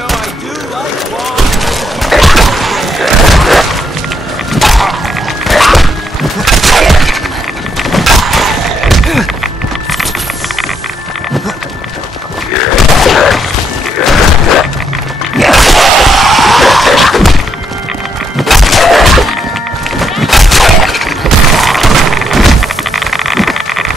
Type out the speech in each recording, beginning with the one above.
know I do like long...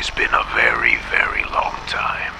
It's been a very, very long time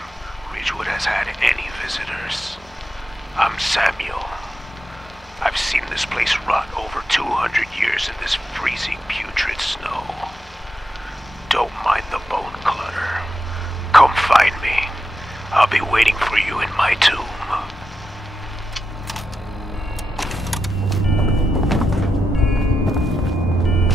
Ridgewood has had any visitors. I'm Samuel. I've seen this place rot over 200 years in this freezing putrid snow. Don't mind the bone clutter. Come find me. I'll be waiting for you in my tomb.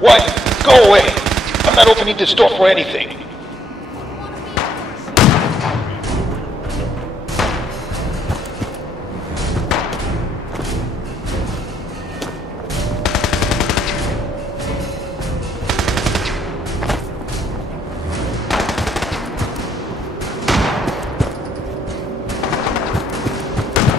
What? Go away! I'm not opening this door for anything.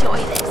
enjoy this.